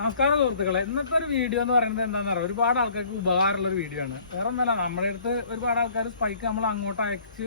നമസ്കാരം സുഹൃത്തുക്കളെ. ഇന്നത്തെ ഒരു വീഡിയോ എന്ന് പറയുന്നത് എന്താണെന്ന് അറിയാം? ഒരുപാട് ആൾക്കാർക്ക് ഉപകാരമുള്ള ഒരു വീഡിയോ ആണ്. വേറെ ഒന്നല്ല നമ്മുടെ അടുത്ത് ഒരുപാട് ആൾക്കാർ സ്പൈക്ക് നമ്മൾ അങ്ങോട്ട് അയച്ച്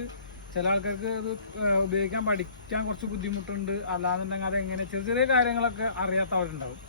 ചില ആൾക്കാർക്ക് ഇത് ഉപയോഗിക്കാൻ പഠിക്കാൻ കുറച്ച് ബുദ്ധിമുട്ടുണ്ട്. അല്ലാന്നുണ്ടെങ്കിൽ അത് എങ്ങനെ ചെറിയ ചെറിയ കാര്യങ്ങളൊക്കെ അറിയാത്തവരുണ്ടാവും.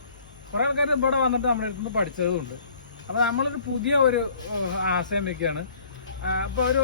കുറെ ആൾക്കാർ ഇവിടെ വന്നിട്ട് നമ്മുടെ അടുത്ത് നിന്ന് പഠിച്ചതുമുണ്ട്. അപ്പോൾ നമ്മളൊരു പുതിയ ഒരു ആശയം വെക്കുകയാണ്. അപ്പോൾ ഒരു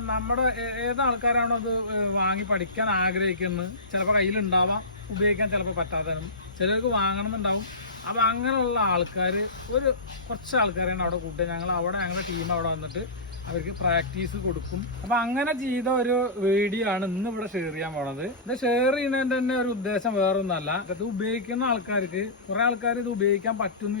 നമ്മുടെ ഏത് ആൾക്കാരാണോ അത് വാങ്ങി പഠിക്കാൻ ആഗ്രഹിക്കുന്നത്? ചിലപ്പോൾ കയ്യിലുണ്ടാവാം ഉപയോഗിക്കാൻ ചിലപ്പോൾ പറ്റാത്തതും. ചിലർക്ക് ചിലർക്ക് വാങ്ങണമെന്നുണ്ടാവും. അപ്പോൾ അങ്ങനെയുള്ള ആൾക്കാർ ഒരു കുറച്ച് ആൾക്കാരെയാണ് അവിടെ കൂട്ടുക. ഞങ്ങൾ അവിടെ ഞങ്ങളുടെ ടീം അവിടെ വന്നിട്ട് അവർക്ക് പ്രാക്ടീസ് കൊടുക്കും. അപ്പൊ അങ്ങനെ ചെയ്ത ഒരു വീഡിയോ ആണ് ഇന്ന് ഇവിടെ ഷെയർ ചെയ്യാൻ പോണത്. ഇത് ഷെയർ ചെയ്യുന്നതിന്റെ തന്നെ ഒരു ഉദ്ദേശം വേറൊന്നല്ല. ഇത് ഉപയോഗിക്കുന്ന ആൾക്കാർക്ക് കുറെ ആൾക്കാർ ഇത് ഉപയോഗിക്കാൻ പറ്റും എന്ന്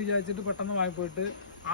വിചാരിച്ചിട്ട് പെട്ടെന്ന് വാങ്ങിപ്പോയിട്ട്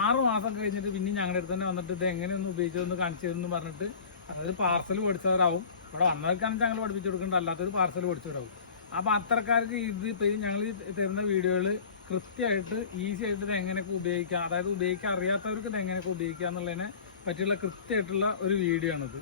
ആറ് മാസം കഴിഞ്ഞിട്ട് പിന്നെ ഞങ്ങളുടെ അടുത്ത് തന്നെ വന്നിട്ട് ഇത് എങ്ങനെയൊന്ന് ഉപയോഗിച്ചതെന്ന് കാണിച്ചു തരുമെന്ന് പറഞ്ഞിട്ട് അതായത് പാർസൽ പഠിച്ചവരാവും ഇവിടെ വന്നവർക്കാണെങ്കിൽ ഞങ്ങൾ പഠിപ്പിച്ചു കൊടുക്കേണ്ട അല്ലാത്തൊരു പാർസൽ പഠിച്ചവരാവും അപ്പൊ അത്തരക്കാർക്ക് ഇത് ഞങ്ങൾ തരുന്ന വീഡിയോകൾ കൃത്യമായിട്ട് ഈസി ആയിട്ട് ഇത് എങ്ങനെയൊക്കെ ഉപയോഗിക്കാം. അതായത് ഉപയോഗിക്കാൻ അറിയാത്തവർക്ക് ഇത് എങ്ങനെയൊക്കെ ഉപയോഗിക്കാം എന്നുള്ളതിനെ പറ്റിയുള്ള കൃത്യമായിട്ടുള്ള ഒരു വീഡിയോ ആണിത്.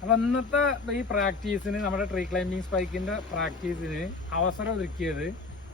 അപ്പം അന്നത്തെ ഈ പ്രാക്ടീസിന് നമ്മുടെ ട്രീ ക്ലൈമ്പിങ് സ്പൈക്കിന്റെ പ്രാക്ടീസിന് അവസരം ഒരുക്കിയത്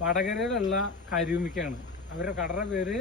വടകരയിലുള്ള കരുമിക്കാണ്. അവരുടെ കടയുടെ പേര്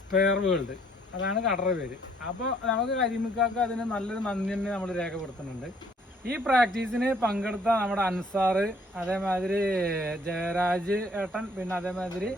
സ്പെയർ വേൾഡ് അതാണ് കടയുടെ പേര്. അപ്പോൾ നമുക്ക് കരിമിക്കാർക്ക് അതിന് നല്ലൊരു നന്ദി തന്നെ നമ്മൾ രേഖപ്പെടുത്തുന്നുണ്ട്. ഈ പ്രാക്ടീസിന് പങ്കെടുത്ത നമ്മുടെ അൻസാറ് അതേമാതിരി ജയരാജ് ഏട്ടൻ പിന്നെ അതേമാതിരി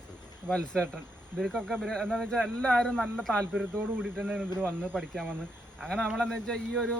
വത്സേട്ടൻ. ഇവർക്കൊക്കെ എന്താ വെച്ചാൽ എല്ലാവരും നല്ല താല്പര്യത്തോട് കൂടിയിട്ട് തന്നെ ഇവർ വന്ന് പഠിക്കാൻ വന്ന്. അങ്ങനെ നമ്മളെന്താ വെച്ചാൽ ഈ ഒരു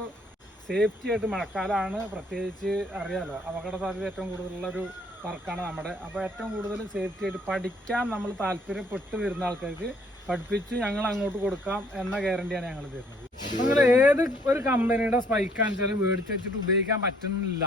സേഫ്റ്റി ആയിട്ട് മഴക്കാലമാണ് പ്രത്യേകിച്ച് അറിയാലോ. അപകട സാധ്യത ഏറ്റവും കൂടുതലുള്ള ഒരു വർക്കാണ് നമ്മുടെ. അപ്പോൾ ഏറ്റവും കൂടുതൽ സേഫ്റ്റി ആയിട്ട് പഠിക്കാൻ നമ്മൾ താല്പര്യപ്പെട്ട് വരുന്ന ആൾക്കാർക്ക് പഠിപ്പിച്ച് ഞങ്ങൾ അങ്ങോട്ട് കൊടുക്കാം എന്ന ഗ്യാരണ്ടിയാണ് ഞങ്ങൾ തരുന്നത്. നിങ്ങൾ ഏത് ഒരു കമ്പനിയുടെ സ്പൈക്ക് ആണെച്ചാലും മേടിച്ച് വെച്ചിട്ട് ഉപയോഗിക്കാൻ പറ്റുന്നില്ല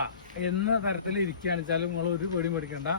എന്ന തരത്തിൽ ഇരിക്കുകയാണ് വെച്ചാലും നിങ്ങൾ ഒരു പേടി മേടിക്കണ്ട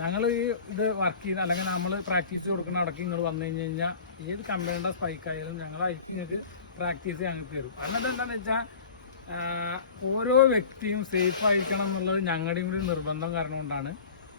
ഞങ്ങൾ ഈ ഇത് വർക്ക് ചെയ്യുന്ന അല്ലെങ്കിൽ നമ്മൾ പ്രാക്ടീസ് കൊടുക്കുന്ന അടക്കം നിങ്ങൾ വന്നു കഴിഞ്ഞ് കഴിഞ്ഞാൽ ഏത് കമ്പനിയുടെ സ്പൈക്ക് ആയാലും ഞങ്ങളായിരിക്കും നിങ്ങൾക്ക് പ്രാക്ടീസ് ഞങ്ങൾക്ക് തരും. അല്ലാതെ എന്താണെന്ന് വെച്ചാൽ ഓരോ വ്യക്തിയും സേഫ് ആയിരിക്കണം എന്നുള്ളത് ഞങ്ങളുടെയും കൂടി നിർബന്ധം കാരണം കൊണ്ടാണ്.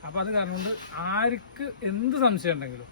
അപ്പോൾ അത് കാരണം കൊണ്ട് ആർക്ക് എന്ത് സംശയം ഉണ്ടെങ്കിലും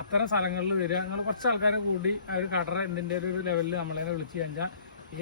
അത്തരം സ്ഥലങ്ങളിൽ വരിക. നിങ്ങൾ കുറച്ച് ആൾക്കാരെ കൂടി ആ ഒരു കടറ എന്തിന്റെ ഒരു ലെവലിൽ നമ്മളെ വിളിച്ച് കഴിഞ്ഞാൽ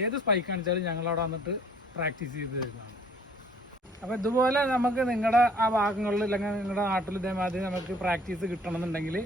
ഏത് സ്പൈക്ക് കാണിച്ചാലും ഞങ്ങൾ അവിടെ വന്നിട്ട് പ്രാക്ടീസ് ചെയ്ത് തരുന്നതാണ്. അപ്പോൾ ഇതുപോലെ നമുക്ക് നിങ്ങളുടെ ആ ഭാഗങ്ങളിൽ അല്ലെങ്കിൽ നിങ്ങളുടെ നാട്ടിൽ ഇതേമാതിരി നമുക്ക് പ്രാക്ടീസ് കിട്ടണമെന്നുണ്ടെങ്കിൽ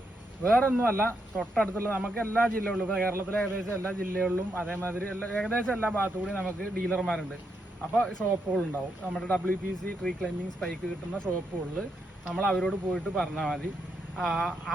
വേറൊന്നുമല്ല തൊട്ടടുത്തുള്ള നമുക്ക് എല്ലാ ജില്ലകളിലും ഇപ്പോൾ കേരളത്തിലെ ഏകദേശം എല്ലാ ജില്ലകളിലും അതേമാതിരി എല്ലാ ഏകദേശം എല്ലാ ഭാഗത്തു കൂടി നമുക്ക് ഡീലർമാരുണ്ട്. അപ്പോൾ ഷോപ്പുകളുണ്ടാവും നമ്മുടെ W P C tree climbing spike കിട്ടുന്ന ഷോപ്പുകളിൽ നമ്മൾ അവരോട് പോയിട്ട് പറഞ്ഞാൽ മതി.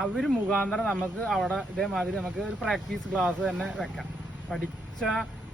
അവർ മുഖാന്തരം നമുക്ക് അവിടെ ഇതേമാതിരി നമുക്ക് ഒരു പ്രാക്ടീസ് ക്ലാസ് തന്നെ വെക്കാം. പഠിച്ച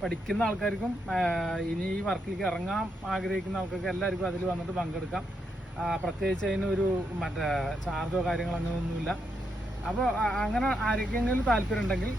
പഠിക്കുന്ന ആൾക്കാർക്കും ഇനി ഈ വർക്കിലേക്ക് ഇറങ്ങാൻ ആഗ്രഹിക്കുന്ന ആൾക്കാർക്ക് എല്ലാവർക്കും അതിൽ വന്നിട്ട് പങ്കെടുക്കാം. പ്രത്യേകിച്ച് അതിനൊരു മറ്റേ ചാർജോ കാര്യങ്ങളോ അങ്ങനെയൊന്നുമില്ല. അപ്പോൾ അങ്ങനെ ആരെങ്കിലും താല്പര്യം ഉണ്ടെങ്കിൽ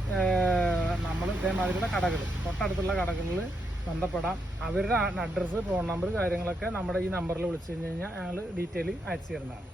നമ്മൾ ഇതേമാതിരിയുടെ കടകൾ തൊട്ടടുത്തുള്ള കടകളിൽ ബന്ധപ്പെടാം. അവരുടെ അഡ്രസ്സ് ഫോൺ നമ്പർ കാര്യങ്ങളൊക്കെ നമ്മുടെ ഈ നമ്പറിൽ വിളിച്ചു കഴിഞ്ഞ് കഴിഞ്ഞാൽ ഞങ്ങൾ ഡീറ്റെയിൽ അയച്ചു തരുന്നതാണ്.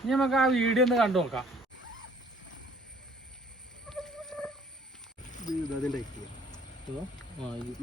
ഇനി നമുക്ക് ആ വീഡിയോ ഒന്ന് കണ്ടു നോക്കാം. അടിയിലാകുമ്പോ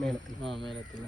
മേലത്തിൽ ആ മേലത്തില്ല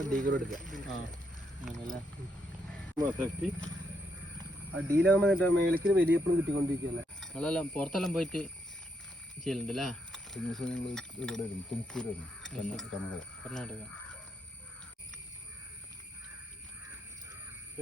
അടികൂടെ എടുക്കുക ആ അങ്ങനല്ലേ? എഫക്റ്റ് അടിയിലാകുമ്പോൾ എന്നിട്ട് മേലേക്ക് വലിയ എപ്പോഴും കിട്ടിക്കൊണ്ടിരിക്കുകയല്ലേ? നിങ്ങളെല്ലാം പുറത്തെല്ലാം പോയിട്ട് ചെയ്യലുണ്ടല്ലേ? ഞങ്ങൾ ഇവിടെ വരും തുംകൂരായിരുന്നു കർണാടക കർണാടക.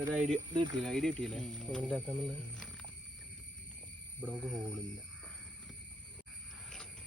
ഒരു ഐഡിയ ഇത് കിട്ടിയില്ല? ഐഡിയ കിട്ടിയില്ലേ? ഇവിടെ നമുക്ക് ഹോളില്ല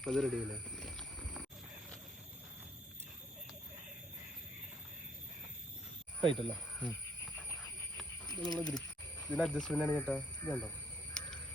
അത് റെഡിയല്ലേ ഗ്രിപ്പ്. അഡ്ജസ്റ്റ്മെന്റ് ആണ് കേട്ടോ ഇതുണ്ടോ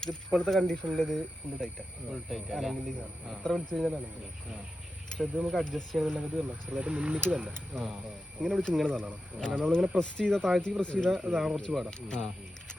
ഇത് ഇപ്പോഴത്തെ കണ്ടീഷനിൽ ഇത് ഫുൾ ടൈറ്റാണ് ടൈറ്റ് ഇതാണ് എത്ര വിളിച്ചു കഴിഞ്ഞാലാണെങ്കിൽ പക്ഷെ ഇത് നമുക്ക് അഡ്ജസ്റ്റ് ചെയ്യണമെന്നുണ്ടെങ്കിൽ ഇത് തന്നെ ചെറുതായിട്ട് മുന്നിക്ക് തന്നെ. ഇങ്ങനെ വിളിച്ച് ഇങ്ങനെ തള്ളണം. അല്ല നമ്മളിങ്ങനെ പ്രസ് ചെയ്ത താഴ്ത്തേക്ക് പ്രസ് ചെയ്ത ഇതാ കുറച്ച് പാടാം.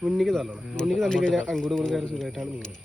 മുന്നിക്ക് തള്ളണം. മുന്നിക്ക് തള്ളി കഴിഞ്ഞാൽ അങ്ങോട്ട് കൊടുക്കാൻ കയറി സുഖമായിട്ടാണ് നീങ്ങുന്നത്.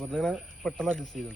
വെറുതെ ഇങ്ങനെ പെട്ടെന്ന് അഡ്ജസ്റ്റ് ചെയ്ത്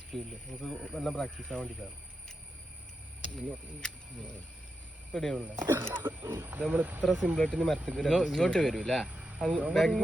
സ്പീഡിൽ നമുക്ക് നല്ല പ്രാക്ടീസ് ആവാൻ വേണ്ടിയിട്ടാണ്. റെഡി ആവണില്ല ഇത് നമ്മൾ ഇത്ര സിമ്പിളായിട്ട് ഇങ്ങോട്ട് ബാക്കിൽ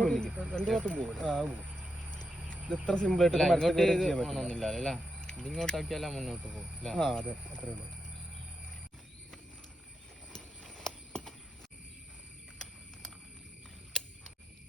ഇത് ഇത്ര സിമ്പിളായിട്ട് ചെയ്യാൻ മുന്നോട്ട് പോകും ആ അതെ. അത്രേ ഉള്ളൂ.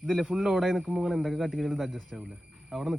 ഇതില്ലേ ഫുൾ ഓടായി നിൽക്കുമ്പോൾ ഇങ്ങനെ എന്തൊക്കെ കാട്ടി കഴിഞ്ഞാൽ ഇത് അഡ്ജസ്റ്റ് ആവില്ല? അവിടെ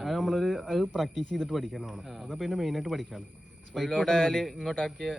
അത് നമ്മളൊരു അത് പ്രാക്ടീസ് ചെയ്തിട്ട് പഠിക്കാനാണ്. അതപ്പോൾ പിന്നെ മെയിനായിട്ട് ആയാൽ ഇങ്ങോട്ടാക്കിയ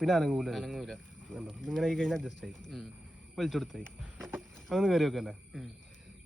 പിന്നെ അനങ്ങൂല. അനങ്ങൂല. കണ്ടോ? ഇതിങ്ങനെ ആയി കഴിഞ്ഞാൽ അഡ്ജസ്റ്റ് ആയി. വലിച്ചെടുത്തായി. അങ്ങനെ കയറി വെക്കല്ലേ.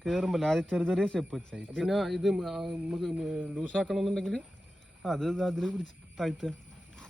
കയറുമ്പോൾ ആദ്യം ചെറിയ ചെറിയ സ്റ്റെപ്പ് വെച്ചായി. പിന്നെ ഇത് നമുക്ക് ലൂസാക്കണമെന്നുണ്ടെങ്കിൽ അത് അതിൽ പിടിച്ച് താഴ്ത്തുക.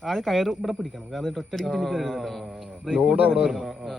ആദ്യം കയറ് ഇവിടെ പിടിക്കണം. കാരണം ഇത് ഒറ്റയടിക്ക് പിന്നെ ലോഡ് അവിടെ പിടിച്ചാൽ ആ.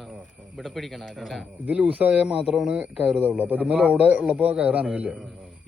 ഇവിടെ പിടിക്കണം അല്ലേ? ഇത് ലൂസായാൽ മാത്രമാണ് കയറുതാവുള്ളൂ അപ്പൊ ഇതിന്മേൽ ലോഡ് ഉള്ളപ്പോ കയറാനില്ല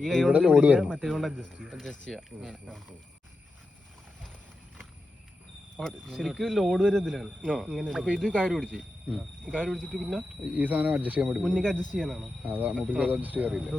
ഈ കൈ കൊണ്ട് ലോഡ് വരും. മറ്റേ കൊണ്ട് അഡ്ജസ്റ്റ് ചെയ്യാം ശരിക്കും ലോഡ് വരുന്നതിലാണ് ഇങ്ങനെ അപ്പൊ ഇത് കയറ് പിടിച്ച്. കയറ് പിടിച്ചിട്ട് പിന്നെ ഈ സാധനം അഡ്ജസ്റ്റ് ചെയ്യാൻ മുന്നിക്ക് അഡ്ജസ്റ്റ് ചെയ്യാനാണോ? അഡ്ജസ്റ്റ് ചെയ്യാറില്ല.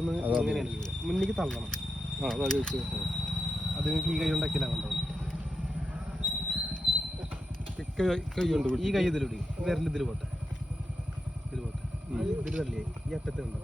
മുന്നിക്ക് തള്ളണം. അതാ നിങ്ങൾക്ക് ഈ കൈ ഈ കൈ ഇതിലൂടെ പിടി വിരൽ ഇതിൽ പോട്ടെ. ഇതിൽ പോട്ടെ. ഇതിൽ തള്ളിയേ ഈ അറ്റത്ത് ഉണ്ടോ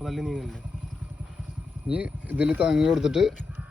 തള്ളി. നീങ്ങണ്ടേ ഇതിൽ താങ്ങി കൊടുത്തിട്ട്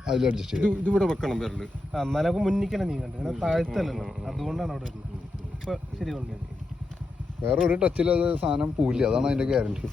അതിൽ അഡ്ജസ്റ്റ് ഇത് ചെയ്യാം വെക്കണം വിരൽ. എന്നാലും നീ നീങ്ങണ്ടേ? ഇങ്ങനെ താഴ്ത്തല്ലല്ലോ അതുകൊണ്ടാണ് അവിടെ വരുന്നത് ഇപ്പൊ ശരി വേറെ ഒരു ടച്ചിൽ അത് സാധനം പൂല്ല അതാണ് അതിന്റെ ഗ്യാരണ്ടി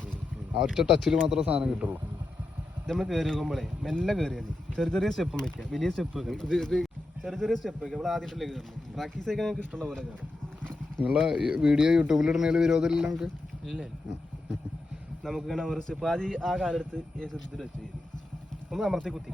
ആ ഒറ്റ ടച്ചിൽ മാത്രമേ സാധനം കിട്ടുള്ളൂ. ഇത് നമ്മൾ കയറി നോക്കുമ്പോഴേ മെല്ലെ കയറിയാൽ ചെറിയ ചെറിയ സ്റ്റെപ്പും വെക്കുക വലിയ സ്റ്റെപ്പ് ചെറിയ ചെറിയ സ്റ്റെപ്പ് വെക്കുക നമ്മൾ ആദ്യമായിട്ടല്ലേ കയറുന്നത്. പ്രാക്ടീസ് ഒക്കെ ഞങ്ങൾക്ക് ഇഷ്ടമുള്ള പോലെ കയറും. നിങ്ങളെ വീഡിയോ യൂട്യൂബിൽ ഇടുന്നതിൽ വിരോധമില്ല നമുക്ക് ഇല്ല. നമുക്ക് ഇങ്ങനെ ഒരു സ്റ്റെപ്പ് ആദ്യം ആ കാലെടുത്ത് ഏ ശ്രദ്ധത്തിൽ വെച്ച് ചെയ്യും ഒന്ന് അമർത്തി കുത്തി.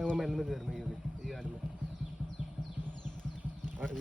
ഞങ്ങൾ മെല്ലെ കയറുന്നു ഈ ഈ കാലിന്.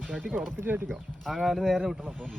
ചാട്ടിക്കോ ഉറപ്പിച്ച് ചാട്ടിക്കോ ആ കാൽ നേരെ വിട്ടണം അപ്പം.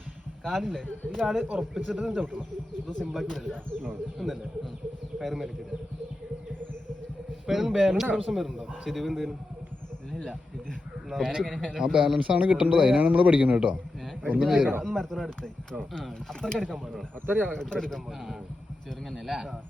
കാലില്ലേ? ഈ കാൽ ഉറപ്പിച്ചിട്ട് തന്നെ ചവിട്ടണം. ഇത് സിമ്പിളാക്കി വിടില്ല എന്നല്ലേ കയറി മേലേക്ക് ഇടുക. ഇപ്പൊ ഏതെങ്കിലും ബാലൻസ് ദിവസം വരുന്നുണ്ടോ? ഇല്ല ഇല്ല ഇത് എന്നാ ഞാനെങ്ങനെ ആ ബാലൻസ് ആണ് കിട്ടേണ്ടത്. അതിനാണ് നമ്മൾ പഠിക്കുന്നത് കേട്ടോ. ഒന്നും അത്രയ്ക്ക് എടുക്കാൻ പാടില്ല അത്ര അത്ര എടുക്കാൻ പാടില്ല ചെറുങ്ങനെ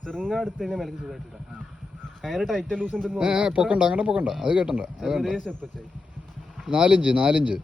ചെറുങ്ങ അടുത്ത് കഴിഞ്ഞാൽ മേലേക്ക് സുഖമായിട്ടില്ല പൊക്കണ്ട അങ്ങനെ പൊക്കണ്ട. അത് കേട്ടണ്ട നാലിഞ്ച് നാലിഞ്ച്.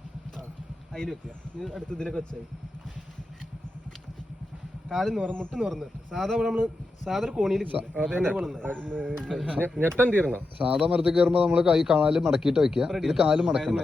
കാൽ മുട്ട് നിറന്ന്. സാധാ നമ്മൾ സാധാ കോണിയിൽ തീരണം സാധാ മരത്തിൽ കയറുമ്പോ നമ്മൾ കൈ കാൽ മടക്കിട്ട് വെക്കുക. ഇത് കാൽ മടക്കണ്ട.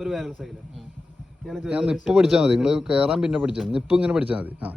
ഒരു ബാലൻസ് ആയില്ല ഞാൻ ഞാൻ നിപ്പ് പഠിച്ചാൽ മതി. നിങ്ങൾ കേറാൻ പിന്നെ പഠിച്ചാൽ നിപ്പ് ഇങ്ങനെ പഠിച്ചാൽ മതി. ആ.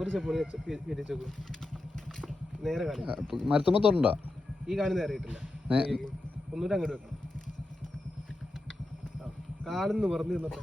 ഒരു കൂടി വെച്ച് നേരെ കാൽ ഈ കാലം നേരെ ഒന്നുകൂടി അങ്ങോട്ട് വെക്കണം. കാലും നിവർന്ന് നിന്നപ്പോ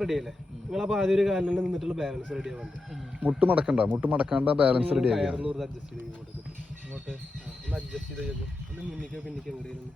റെഡി അല്ലേ? നിങ്ങളപ്പോ ആദ്യം ഒരു കാലിൽ നിന്നിട്ടുള്ള ബാലൻസ് റെഡി ആവാണ്ട് മുട്ട് മടക്കണ്ട മുട്ട് മടക്കാണ്ട ബാലൻസ് റെഡി ആയി അഡ്ജസ്റ്റ് ചെയ്ത് ഇങ്ങോട്ട് ഇങ്ങോട്ട്. ഒന്ന് അഡ്ജസ്റ്റ് ചെയ്ത് ചെയ്തു ഒന്ന് മുന്നിക്കോ പിന്നിക്കോ എങ്ങോട്ടേലും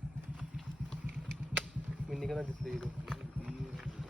മുന്നിക്കൊന്ന് അഡ്ജസ്റ്റ് ചെയ്തു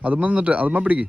അതുമ്മ നിന്നിട്ട് അതുമ്മ പിടിക്കും.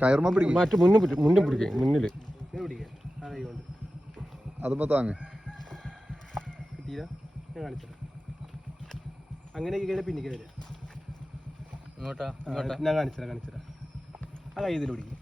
കയറുമ്മ പിടിക്കും. മാറ്റി മുന്നിൽ പിടിക്കും മുന്നിൽ പിടിക്കും മുന്നിൽ കൊണ്ട്. താങ്ങ്. കിട്ടിയില്ല? ഞാൻ കാണിച്ചത്. അങ്ങനെ കഴിഞ്ഞാൽ പിന്നിക്ക് വരിക ഇങ്ങോട്ടാ ഇങ്ങോട്ടാ. ഞാൻ കാണിച്ചുതരാം കാണിച്ചുതരാം ആ കൈ ഇതിൽ പിടിക്കും.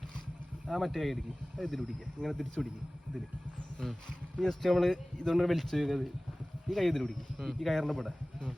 ആ മറ്റേ കൈ ഇടിക്കും അത് ഇതിൽ പിടിക്കുക ഇങ്ങനെ തിരിച്ചു പിടിക്കും ഇതിൽ ഈ ജസ്റ്റ് നമ്മൾ ഇതുകൊണ്ട് വലിച്ചു വെക്കുന്നത് ഈ കൈ ഇതിൽ പിടിക്കും. ഈ കയറിന്റെ ഇവിടെ. ഉം.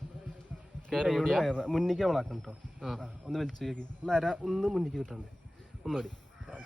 ഈ കയറ് കൈ കൊണ്ട് പിടിയാ? കയറ മുന്നിക്ക് നമ്മളാക്കണം കേട്ടോ ഒന്ന് വലിച്ചു വെക്കി ഒന്ന് അര ഒന്ന് മുന്നിക്ക് കിട്ടണ്ടേ? ഒന്നുകൂടി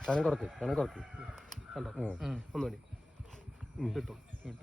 കനം കുറക്ക് കനം കുറക്ക്. കണ്ടോ? ഉം. ഒന്നുകൂടി കിട്ടും. ഉം.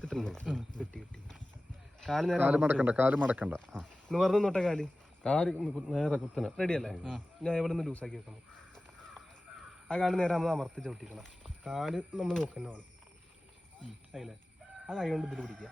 കിട്ടുന്നുണ്ട്. കിട്ടി കിട്ടി. കാൽ നേരെ കാൽ മടക്കണ്ട കാൽ മടക്കണ്ട. ആ. എന്ന് പറഞ്ഞു നോട്ടെ കാൽ. കാൽ നേരെ കുത്തനെ റെഡി അല്ലേ? ഞാൻ ഇവിടെ നിന്ന് ലൂസാക്കി വെക്കണം ആ കാൽ നേരെ നമ്മൾ അമർത്തി ചവിട്ടിക്കണം. കാൽ നമ്മൾ നോക്കുന്ന വേണം അതിലെ ആ കൈ കൊണ്ട് ഇതിൽ പിടിക്കുക.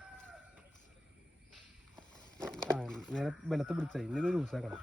ആ നേരെ ബലത്ത് പിടിച്ചായി ഇനി ഇത് ലൂസാക്കണം.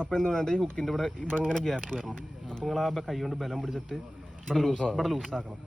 അപ്പോൾ എന്ത് വേണ്ട ഈ ഹുക്കിന്റെ ഇവിടെ ഇവിടെ ഇങ്ങനെ ഗ്യാപ്പ് വരണം. അപ്പോൾ നിങ്ങൾ ആ കൈ കൊണ്ട് ബലം പിടിച്ചിട്ട് ഇവിടെ ലൂസാക്കണം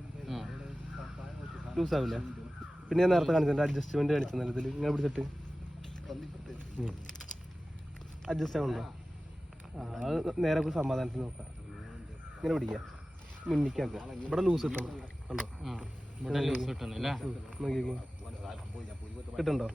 ലൂസാവില്ല പിന്നെ ഞാൻ നേരത്തെ കാണിച്ചിട്ടുണ്ട് അഡ്ജസ്റ്റ്മെന്റ് കാണിച്ചത് ഇതിൽ ഇങ്ങനെ പിടിച്ചിട്ട്. അഡ്ജസ്റ്റ് ആവണ്ടോ ആ അത് നേരെ ഒരു സമാധാനത്തിൽ നോക്കാം. ഇങ്ങനെ പിടിക്കുക മുന്നിക്കാക്കുക. ഇവിടെ ലൂസ് കിട്ടണം. കണ്ടോ? കിട്ടണ്ടോ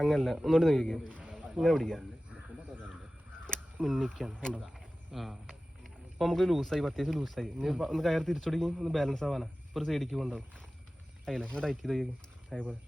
അങ്ങനല്ല. ഒന്നുകൂടി നോക്കിക്കോ. ഇങ്ങനെ പിടിക്കുക മുന്നിക്കാണ്. കണ്ടോ? ആ. അപ്പോൾ നമുക്ക് ലൂസായി അത്യാവശ്യം ലൂസായി ഇനി ഒന്ന് കയർ തിരിച്ചൊടിക്കും ഒന്ന് ബാലൻസ് ആവാനാ. ഇപ്പോൾ ഒരു സൈഡിലേക്ക് കൊണ്ടുപോകും. അതിലെ ഇങ്ങനെ ടൈറ്റ് ചെയ്ത് അതേപോലെ.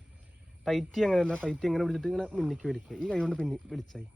ടൈറ്റ് അങ്ങനെയല്ല ടൈറ്റ് ഇങ്ങനെ പിടിച്ചിട്ട് ഇങ്ങനെ മുന്നിക്ക് വലിക്കുക. ഈ കൈ കൊണ്ട് പിന്നെ വലിച്ചായി.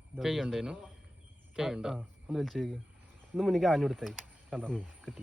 ആ ഒന്ന് വലിച്ചു കഴിക്കും ഒന്ന് മുന്നിക്ക് ആഞ്ഞു കൊടുത്തായി. കണ്ടോ? കിട്ടി.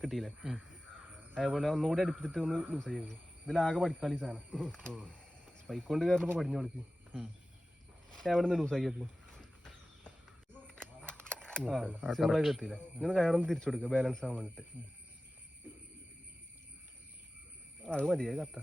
കിട്ടിയില്ലേ. അതേപോലെ ഒന്നുകൂടി അടുപ്പിച്ചിട്ട് ഒന്ന് ലൂസ് ആയി ഇതിലാകെ പഠിക്കാൽ ഈ സാധനം. സ്പൈക്ക് കൊണ്ട് കയറുമ്പോൾ പടിഞ്ഞു കൊടുക്കും ഉം. എവിടെ നിന്ന് ലൂസാക്കി വെക്കും സിമ്പിളായി എത്തിയില്ല ഇങ്ങനെ കയറൊന്ന് തിരിച്ചു കൊടുക്കുക ബാലൻസ് ആവാൻ വേണ്ടിട്ട്. അത് മതിയായി കത്ത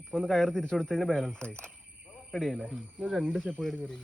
ഇപ്പൊ ഒന്ന് കയർ തിരിച്ചു കൊടുത്തു കഴിഞ്ഞാൽ ബാലൻസ് ആയി റെഡിയല്ലേ ഇനി രണ്ട് സ്റ്റെപ്പ് കൂടി കയറി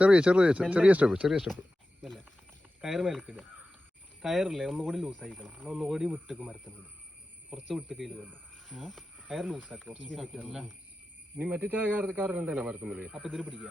ചെറിയ ചെറിയ ചെറിയ സ്റ്റെപ്പ് ചെറിയ സ്റ്റെപ്പ് അല്ലേ കയർ മേലക്കിടുക. കയറില്ലേ ഒന്നുകൂടി ലൂസ് ആയിക്കണം. ഒന്നുകൂടി വിട്ടേക്ക് മരത്തിനോട്. കുറച്ച് വിട്ടുകയിൽ വേണ്ട. കയർ ലൂസാക്കി കുറച്ച് വിട്ടേക്ക്. ഇനി മറ്റേ കയറുണ്ടല്ലോ മരത്തുമ്പിൽ അപ്പൊ ഇതിൽ പിടിക്കുക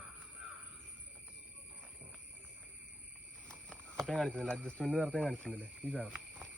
അപ്പൊ ഞാൻ കാണിച്ചില്ല അഡ്ജസ്റ്റ്മെന്റ് നേരത്തെ കാണിച്ചില്ലേ ഇതാണ്.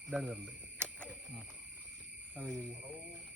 ഇതാണ് വരണ്ടത്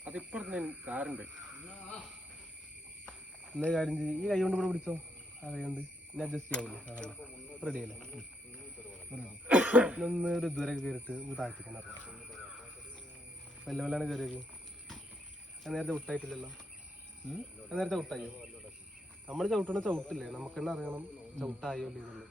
അതിപ്പുറത്ത് കാറുണ്ട്. എന്നാ കാര്യം ചെയ്യും. ഈ കൈ കൊണ്ട് ഇവിടെ പിടിച്ചോ. ആ കൈ കൊണ്ട്. ഇനി അഡ്ജസ്റ്റ് ചെയ്യാവില്ലേ റെഡി അല്ലേ? ഒന്ന് ഒരു ഇതുവരെ കയറിയിട്ട് താഴ്ത്തിക്കണം അപ്പം വല്ല വല്ലാണ് കയറിയത്. ഞാൻ നേരത്തെ വിട്ടായിട്ടില്ലല്ലോ. ഞാൻ നേരത്തെ വിട്ടായോ? നമ്മൾ ചവിട്ടണ ചവിട്ടില്ലേ? നമുക്ക് തന്നെ അറിയണം. ചവിട്ടായോ ഇല്ലെന്നുള്ളത്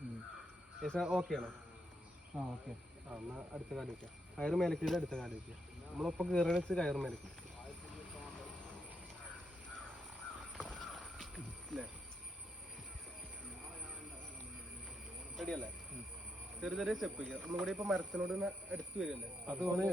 ഓക്കെ ആണോ? ആ ഓക്കെ. ആ എന്നാ അടുത്ത കാലം വെക്കാം. കയറ് മേലക്കിയത് അടുത്ത കാലം വെക്കാം. നമ്മളൊപ്പം കയറി വെച്ച് കയറ് മേലക്ക് അല്ലേ റെഡിയല്ലേ? ചെറിയ ചെറിയ സ്റ്റെപ്പ് വയ്ക്കുക ഒന്നുകൂടി ഇപ്പൊ മരത്തിനോട് അടുത്ത് വരികയല്ലേ? അത് ഓന്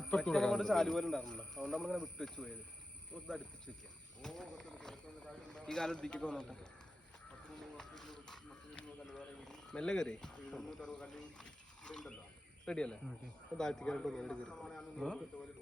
ഇപ്പുറത്തോടെ ചാലു പോലെ ഉണ്ടായിരുന്നല്ലോ. അതുകൊണ്ട് നമ്മളിങ്ങനെ വിട്ട് വെച്ച് പോയത്. അടുപ്പിച്ച് വെക്കാം. ഈ കാലം എടുത്തേക്കൊക്കെ വന്നോട്ടെ മെല്ലെ കയറി റെഡിയല്ലേ? താഴ്ത്തിക്ക് ഇറങ്ങിട്ട് ഒന്നുകൂടി കയറി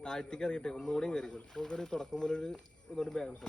താഴ്ത്തിക്ക് ഇറങ്ങിട്ടെ ഒന്നുകൂടി കയറിക്കോളൂ നമുക്കൊരു തുടക്കം പോലെ ഒരു ഒന്നുകൂടി ബാലൻസ്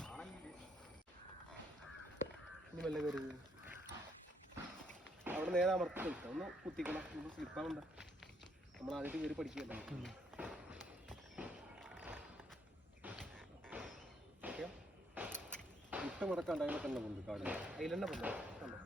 ഇനി മെല്ലെ കയറി അവിടെ നേരെ അമർത്തി നിൽക്കാം. ഒന്ന് കുത്തിക്കണം. സ്ലിപ്പാവണ്ട നമ്മൾ ആദ്യത്തെ കയറി പഠിക്കുകയല്ലേ? ഇട്ട മുടക്കാണ്ട് അതിനെ തന്നെ കൊണ്ട് കാട് അതിലെന്നെ പോകുന്നത് കണ്ടോ?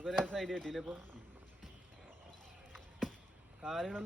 നമുക്കൊരു സൈഡ് കിട്ടിയില്ല ഇപ്പൊ കാലുകൾ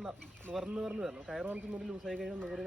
നിവർന്ന് നിവർന്ന് വരണം. കയറ് നമുക്ക് ഒന്നുകൂടി ലൂസായി കഴിഞ്ഞാൽ ഒന്നുകൂടി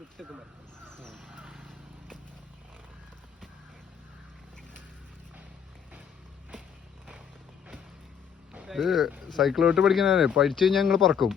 വിട്ടെത്തും വരണം ഇത് സൈക്കിളോട്ട് പഠിക്കുന്നവരെ പഠിച്ചു കഴിഞ്ഞാൽ ഞങ്ങൾ പറക്കും.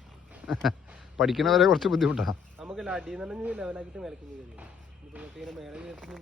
പഠിക്കണവരെ കുറച്ച് ബുദ്ധിമുട്ടാണ് നമുക്ക് അടിയിൽ നിന്ന് തന്നെ ലെവലാക്കിയിട്ട് മേലേക്ക് കഴിയും. ഇപ്പൊ ഇങ്ങനെ മേലെ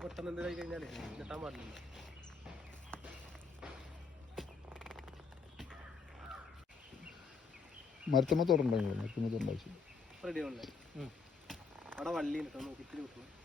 പെട്ടെന്ന് എന്ത് കഴിഞ്ഞാലേ കിട്ടാൻ പാടില്ല മരത്തമ്മ തൊടണ്ടോ മരത്തമ്മ തൊണ്ടാവശ്യം റെഡി അവിടെ വള്ളി നോക്കിയിട്ട്